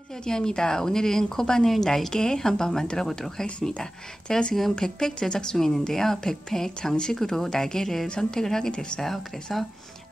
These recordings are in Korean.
안녕하세요 디아입니다. 오늘은 코바늘 날개 한번 만들어 보도록 하겠습니다. 제가 지금 백팩 제작 중에 있는데요. 백팩 장식으로 날개를 선택을 하게 됐어요. 그래서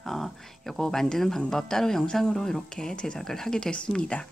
어, 요거 만드는 방법 따로 영상으로 이렇게 제작을 하게 됐습니다.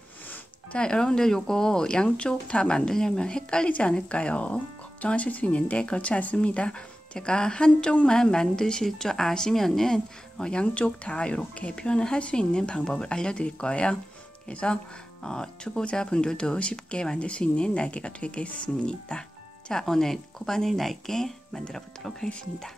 자 여러분들 요거 양쪽 다 만들려면 헷갈리지 않을까요? 걱정하실 수 있는데 그렇지 않습니다. 제가 한쪽만 만드실 줄 아시면은 어, 양쪽 다 이렇게 표현을 할 수 있는 방법을 알려드릴 거예요. 그래서 어, 초보자 분들도 쉽게 만들 수 있는 날개가 되겠습니다. 자, 오늘 코바늘 날개 만들어 보도록 하겠습니다.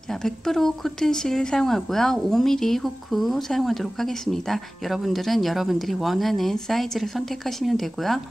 자, 100% 코튼실 사용하고요. 5mm 후크 사용하도록 하겠습니다. 여러분들은 여러분들이 원하는 사이즈를 선택하시면 되고요.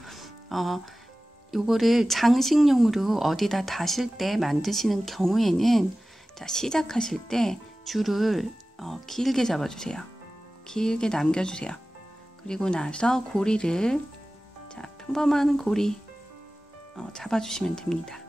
어, 요거를 장식용으로 어디다 다실 때 만드시는 경우에는 자, 시작하실 때 줄을 어, 길게 잡아주세요. 길게 남겨주세요. 그리고 나서 고리를 자, 평범한 고리 어, 잡아주시면 됩니다.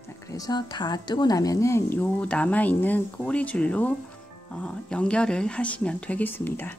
자, 그래서 다 뜨고 나면은 요 남아있는 꼬리줄로 어, 연결을 하시면 되겠습니다.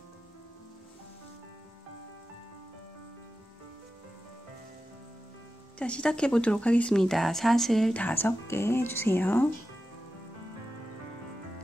자, 시작해 보도록 하겠습니다. 사슬 다섯 개 해주세요.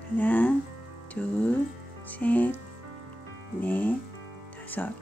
하나, 둘, 셋, 넷, 다섯.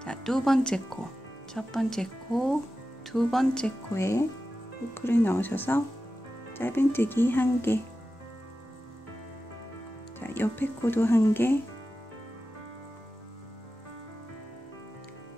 자, 두 번째 코. 첫 번째 코, 두 번째 코에 후크를 넣으셔서 짧은뜨기 한 개. 자, 옆에 코도 한 개.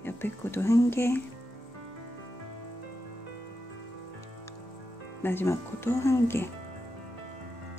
옆에 코도 한 개. 마지막 코도 한 개.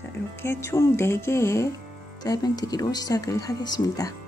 자, 이렇게 총 4개의 짧은뜨기로 시작을 하겠습니다.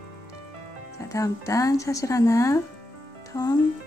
자, 다음 단 사슬 하나, 턴.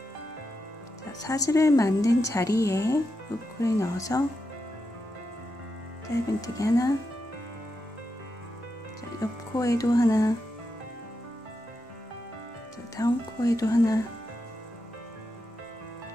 자, 사슬을 만든 자리에 후크를 넣어서 짧은뜨기 하나. 자, 옆 코에도 하나. 자, 다음 코에도 하나.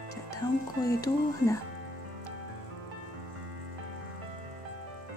자, 다음 코에도 하나.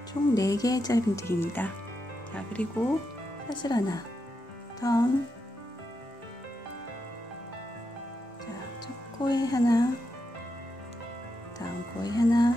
총 4개의 짧은뜨기입니다. 자, 그리고 사슬 하나, 턴. 코에 하나, 다음 코에 하나,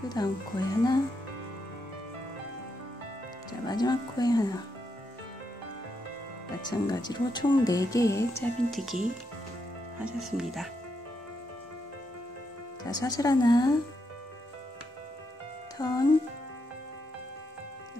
그 다음 코에 하나, 자, 마지막 코에 하나. 마찬가지로 총 4개의 짧은뜨기 하셨습니다. 자, 사슬 하나, 턴,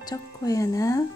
첫 코에 하나,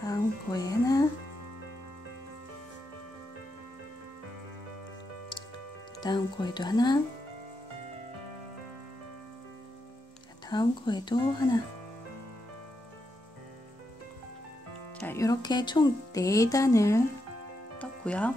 다음 코에 하나, 다음 코에도 하나, 다음 코에도 하나. 자, 이렇게 총 4단을 떴고요.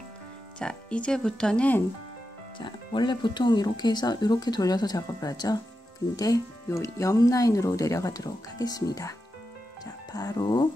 자, 이제부터는 자, 원래 보통 이렇게 해서 이렇게 돌려서 작업을 하죠. 근데 요 옆 라인으로 내려가도록 하겠습니다. 자, 바로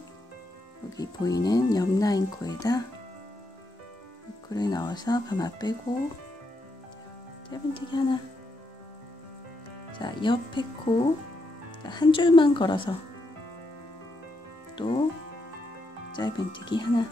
여기 보이는 옆 라인 코에다 후크를 넣어서 가마 빼고 짧은뜨기 하나. 자, 옆에 코. 한 줄만 걸어서. 또 짧은뜨기 하나.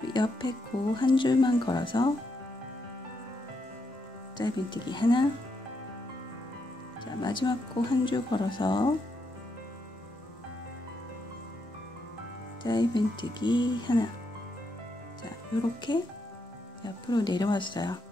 또 옆에 코 한 줄만 걸어서 짧은뜨기 하나. 자 마지막 코 한 줄 걸어서 짧은뜨기 하나. 자 요렇게 옆으로 내려왔어요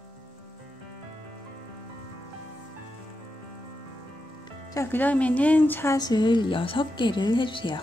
자 그 다음에는 사슬 6개를 해주세요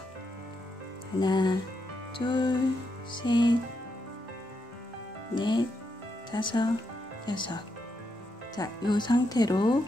하나 둘 셋 넷 다섯 여섯 자, 이 상태로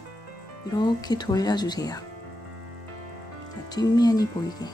이렇게 돌려주세요. 자, 뒷면이 보이게.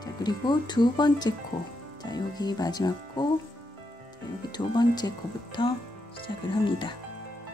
자, 그리고 두 번째 코. 자, 여기 마지막 코. 자, 여기 두 번째 코부터 시작을 합니다.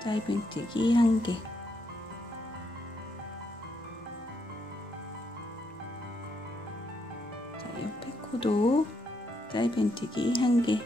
짧은 뜨기 한 개. 포도 짧은뜨기 1개.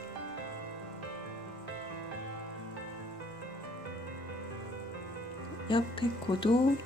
옆에 코도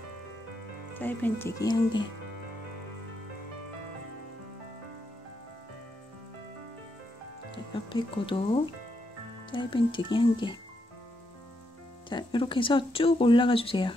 짧은뜨기 1개. 옆에 코도 짧은뜨기 1개. 자 이렇게 해서 쭉 올라가 주세요.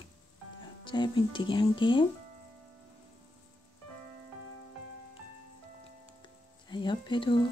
짧은뜨기 1개. 옆에도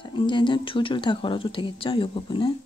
자, 이제는 두 줄 다 걸어도 되겠죠? 이 부분은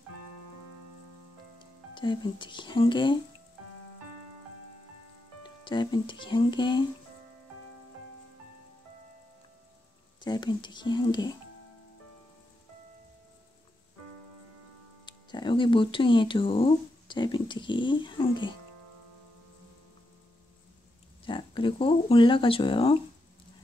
짧은뜨기 한 개. 짧은뜨기 한 개. 짧은뜨기 한 개. 자, 여기 모퉁이에도 짧은뜨기 한 개. 자, 그리고 올라가줘요.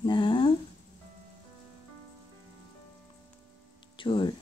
하나, 둘.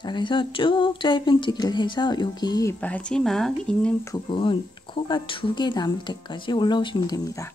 자, 그래서 쭉 짧은뜨기를 해서 여기 마지막 있는 부분 코가 두 개 남을 때까지 올라오시면 됩니다.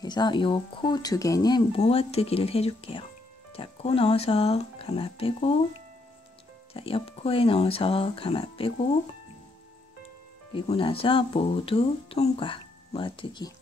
그래서 이코두 개는 모아뜨기를 해줄게요. 자, 코 넣어서 가마 빼고 자, 옆 코에 넣어서 가마 빼고 그리고 나서 모두 통과 모아뜨기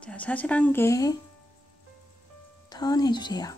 자, 사슬 한 개 턴 해주세요.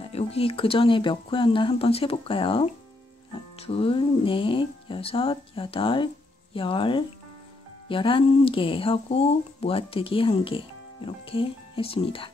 자, 여기 그 전에 몇 코였나 한번 세볼까요? 둘, 넷, 여섯, 여덟, 열, 열한 개 하고 모아뜨기 한 개 이렇게 했습니다.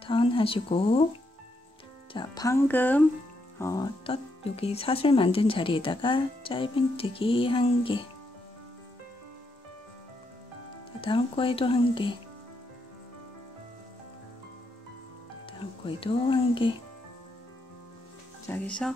턴 하시고 자 방금 어, 떴 여기 사슬 만든 자리에다가 짧은뜨기 한 개. 자, 다음 코에도 한 개. 코에도 한 개. 자, 그래서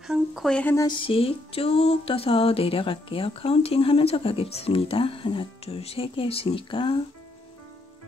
한 코에 하나씩 쭉 떠서 내려갈게요. counting 하면서 가겠습니다. 하나, 둘, 세 개 했으니까.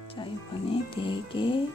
자, 이번에 네 개.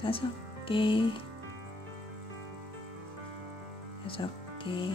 다섯 개. 여섯 개.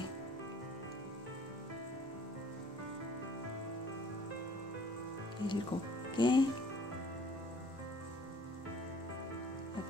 일곱 개.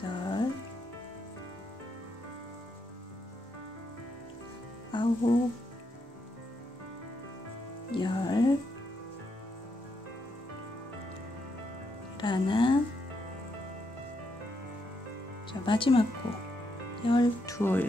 여덟. 아홉, 열, 하나, 자, 마지막 코, 열둘.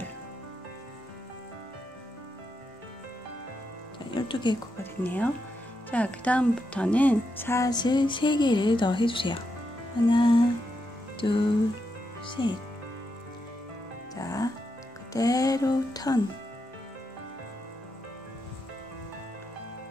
자, 열두 개의 코가 됐네요. 자, 그 다음부터는 사슬 세 개를 더 해주세요. 하나, 둘, 셋. 자, 그대로 턴.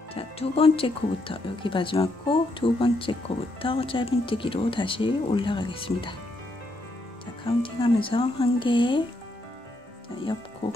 자, 두 번째 코부터 여기 마지막 코 두 번째 코부터 짧은뜨기로 다시 올라가겠습니다. 자, 카운팅 하면서 한 개, 자, 옆코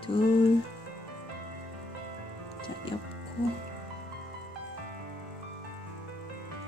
둘, 자, 옆코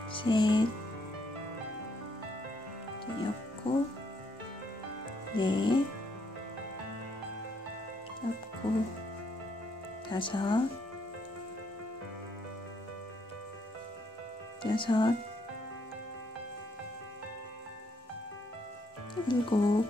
셋, 넷, 옆코 다섯, 여섯, 일곱,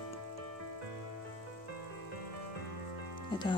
여덟,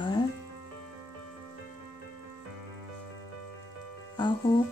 아홉,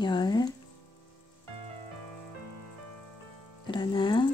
열, 하나,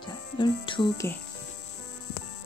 자, 12개.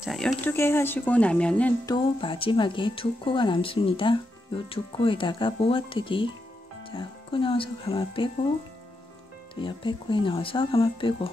자, 12개 하시고 나면은 또 마지막에 두 코가 남습니다. 이두 코에다가 모아뜨기. 자, 코 넣어서 가마 빼고, 또 옆에 코에 넣어서 가마 빼고,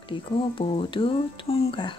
그리고 모두 통과.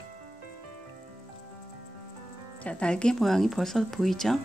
자, 날개 모양이 벌써 보이죠?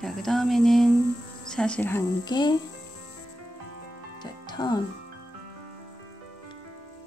자, 그 다음에는 사슬 한 개, 자, 턴.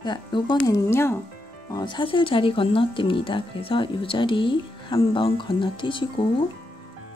자, 요번에는요, 어, 사슬 자리 건너뜁니다. 그래서 이 자리 한번 건너뛰시고,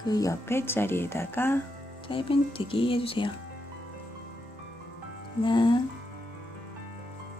그 옆에 자리에다가 짧은뜨기 해주세요. 하나,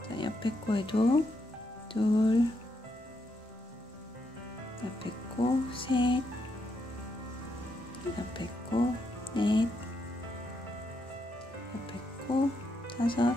자, 옆에 코에도 둘, 옆에 코 셋, 옆에 코 넷, 옆에 코 다섯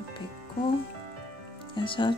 옆에 있고 여섯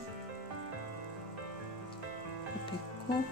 옆에 있고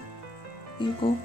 일곱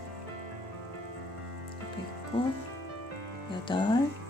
옆에 있고 여덟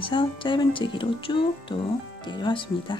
해서 짧은뜨기로 쭉 또 내려왔습니다.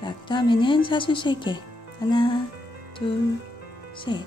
자, 그 다음에는 사슬 3개. 하나, 둘, 셋.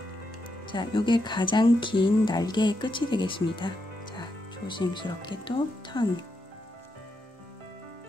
자, 요게 가장 긴 날개의 끝이 되겠습니다. 자, 조심스럽게 또 턴.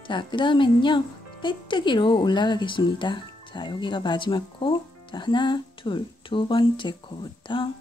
자, 그 다음에는요, 빼뜨기로 올라가겠습니다. 자, 여기가 마지막 코. 자, 하나, 둘, 두 번째 코부터.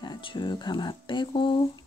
자, 줄 감아 빼고,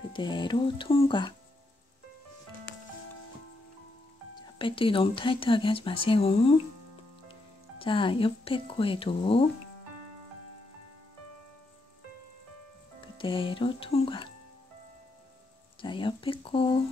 그대로 통과. 빼뜨기 너무 타이트하게 하지 마세요. 자, 옆에 코에도 그대로 통과. 자, 옆에 코.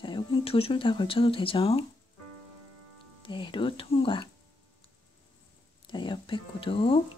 자, 여긴 두 줄 다 걸쳐도 되죠? 그대로 통과. 자, 옆에 코도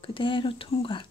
그대로 통과.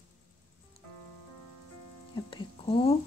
옆에 코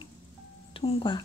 통과.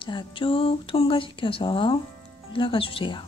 자, 쭉 통과시켜서 올라가 주세요.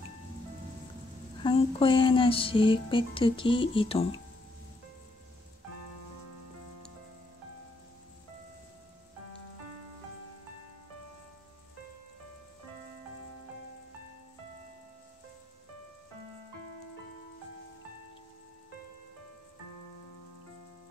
한 코에 하나씩 빼뜨기 이동.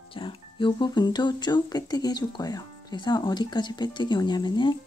자, 이 부분도 쭉 빼뜨기 해줄 거예요. 그래서 어디까지 빼뜨기 오냐면은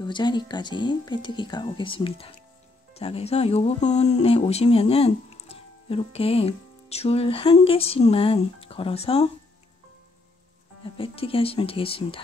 이 자리까지 빼뜨기가 오겠습니다. 자, 그래서 이 부분에 오시면은 이렇게 줄 한 개씩만 걸어서 빼뜨기 하시면 되겠습니다.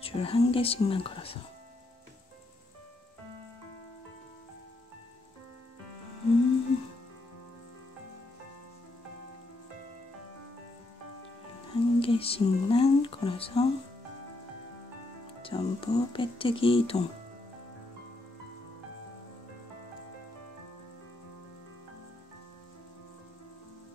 줄 한 개씩만 걸어서. 음. 한 개씩만 걸어서 전부 빼뜨기 이동.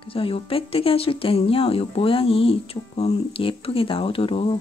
그래서 요 빼뜨기 하실 때는요 요 모양이 조금 예쁘게 나오도록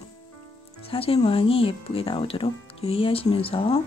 사슬 모양이 예쁘게 나오도록 유의하시면서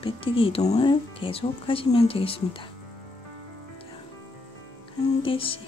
빼뜨기 이동을 계속 하시면 되겠습니다 한 개씩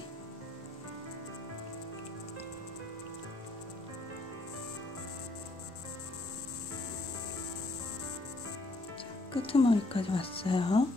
끄트머리까지 왔어요.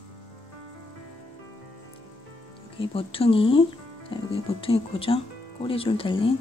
여기 모퉁이, 자, 여기 모퉁이 코죠? 꼬리줄 달린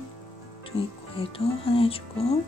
모퉁이 코에도 하나 해주고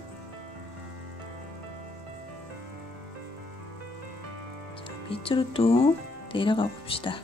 자, 밑으로 또 내려가 봅시다.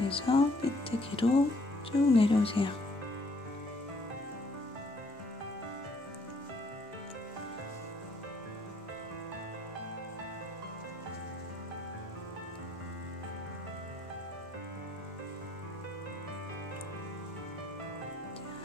해서 빼뜨기로 쭉 내려오세요.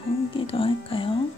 한 개 더 할까요?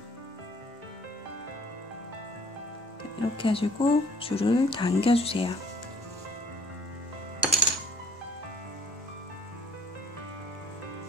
이렇게 하시고 줄을 당겨주세요.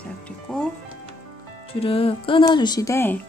자, 그리고 줄을 끊어주시되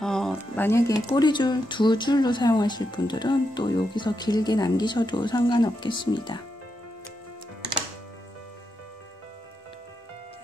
어, 만약에 꼬리줄 두 줄로 사용하실 분들은 또 여기서 길게 남기셔도 상관없겠습니다.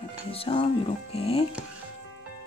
자, 그래서 이렇게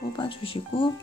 뽑아주시고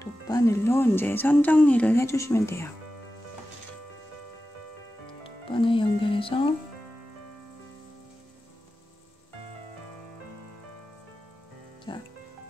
돗바늘로 이제 선 정리를 해주시면 돼요.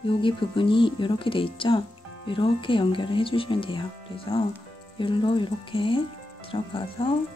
여기 부분이 이렇게 돼 있죠? 이렇게 연결을 해주시면 돼요. 그래서 여기로 이렇게 들어가서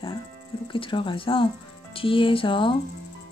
자 이렇게 들어가서 뒤에서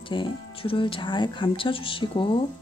이제 줄을 잘 감춰 주시고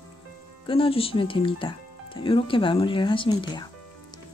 끊어 주시면 됩니다 자, 이렇게 마무리를 하시면 돼요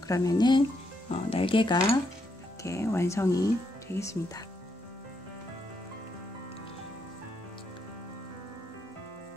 그러면은 어, 날개가 이렇게 완성이 되겠습니다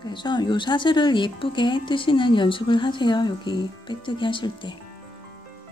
그래서 이 사슬을 예쁘게 뜨시는 연습을 하세요. 여기 빼뜨기 하실 때.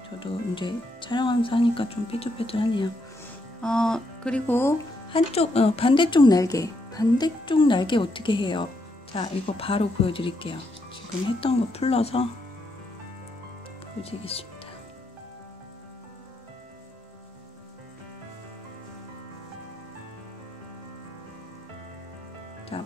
저도 이제 촬영하면서 하니까 좀 삐뚤삐뚤하네요. 어, 그리고 한쪽, 어, 반대쪽 날개. 반대쪽 날개 어떻게 해요? 자, 이거 바로 보여드릴게요. 지금 했던 거 풀러서 보여드리겠습니다.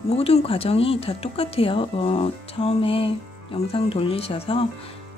모든 과정이 다 똑같아요. 어, 처음에 영상 돌리셔서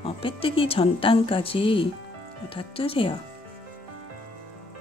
어, 빼뜨기 전 단까지 다 뜨세요.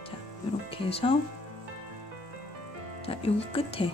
자, 이렇게 해서 자, 여기 끝에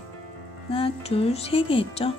하나, 둘, 세개 했죠?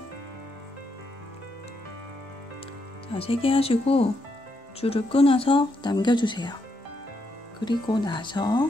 자, 세 개 하시고 줄을 끊어서 남겨주세요. 그리고 나서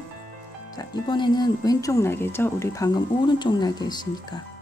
자, 이번에는 왼쪽 날개죠? 우리 방금 오른쪽 날개였으니까 자,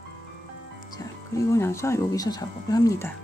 그리고 나서 여기서 작업을 합니다.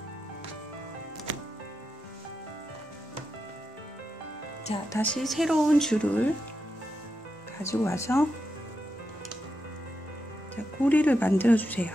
자, 다시 새로운 줄을 가지고 와서 자, 고리를 만들어 주세요.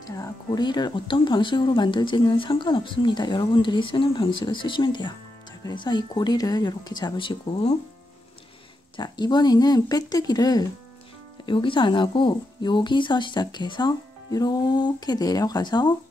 자, 고리를 어떤 방식으로 만들지는 상관없습니다. 여러분들이 쓰는 방식을 쓰시면 돼요. 자, 그래서 이 고리를 이렇게 잡으시고 자, 이번에는 빼뜨기를 여기서 안 하고 여기서 시작해서 이렇게 내려가서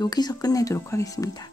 여기서 끝내도록 하겠습니다.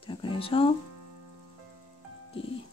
자, 그래서 이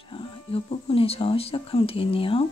자, 이 부분에서 시작하면 되겠네요.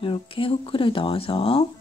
이렇게 후크를 넣어서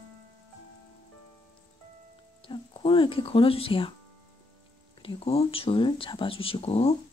자, 코를 이렇게 걸어주세요. 그리고 줄 잡아주시고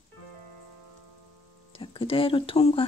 자, 그대로 통과.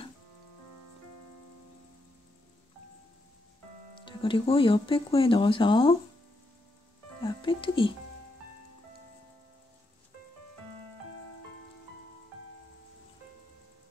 자, 그리고 옆에 코에 넣어서 자, 빼뜨기.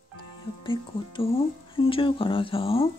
자, 옆에 코도 한 줄 걸어서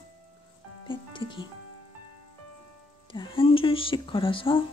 빼뜨기. 자, 한 줄씩 걸어서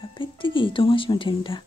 자, 빼뜨기 이동하시면 됩니다.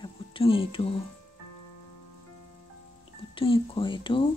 자, 모퉁이도 모퉁이 코에도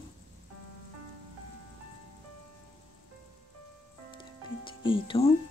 빼뜨기 이동.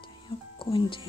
자, 옆코 이제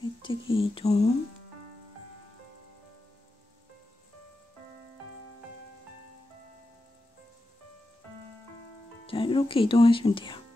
빼뜨기 이동. 자 이렇게 이동하시면 돼요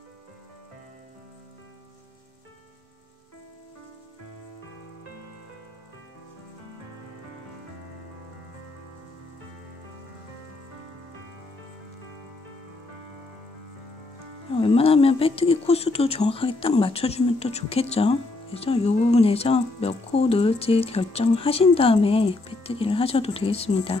웬만하면 빼뜨기 코수도 정확하게 딱 맞춰주면 또 좋겠죠. 그래서 이 부분에서 몇 코 넣을지 결정하신 다음에 빼뜨기를 하셔도 되겠습니다.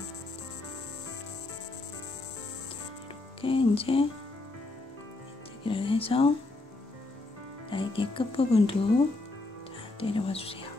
이렇게 이제 빼뜨기를 해서 날개 끝부분도 잘 내려와 주세요.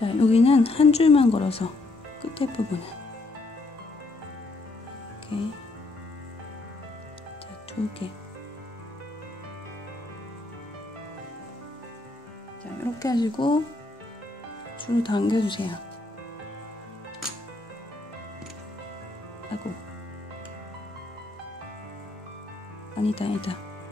자, 여기는 한 줄만 걸어서 끝에 부분은 이렇게 자, 두 개. 자, 이렇게 하시고 줄 당겨주세요. 아이고. 아니다, 아니다.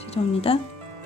죄송합니다.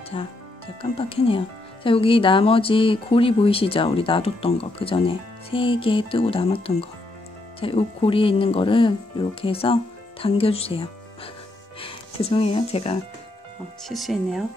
자, 제가 깜빡했네요. 자, 여기 나머지 고리 보이시죠? 우리 놔뒀던 거. 그 전에 세 개 뜨고 남았던 거. 자, 요 고리에 있는 거를 이렇게 해서 당겨주세요. 죄송해요. 제가 어, 실수했네요.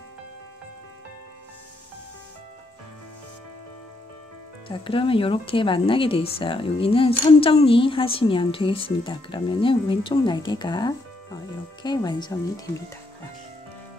자, 자, 그러면 이렇게 만나게 돼 있어요. 여기는 선 정리 하시면 되겠습니다. 그러면은 왼쪽 날개가 어, 이렇게 완성이 됩니다.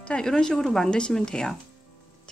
자, 이런 식으로 만드시면 돼요.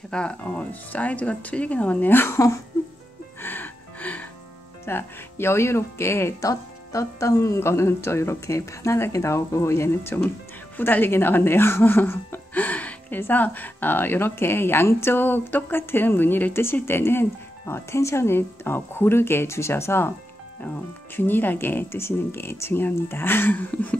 제가 어, 사이즈가 틀리게 나왔네요. 자, 여유롭게 떴, 떴던 거는 또 이렇게 편안하게 나오고 얘는 좀 후달리게 나왔네요. 그래서 어, 이렇게 양쪽 똑같은 무늬를 뜨실 때는 어, 텐션을 어, 고르게 주셔서 어, 균일하게 뜨시는 게 중요합니다.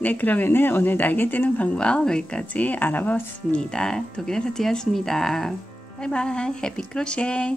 네, 그러면은 오늘 날개 뜨는 방법 여기까지 알아봤습니다. 독일에서 디었습니다. 바이바이. 해피 크로셰.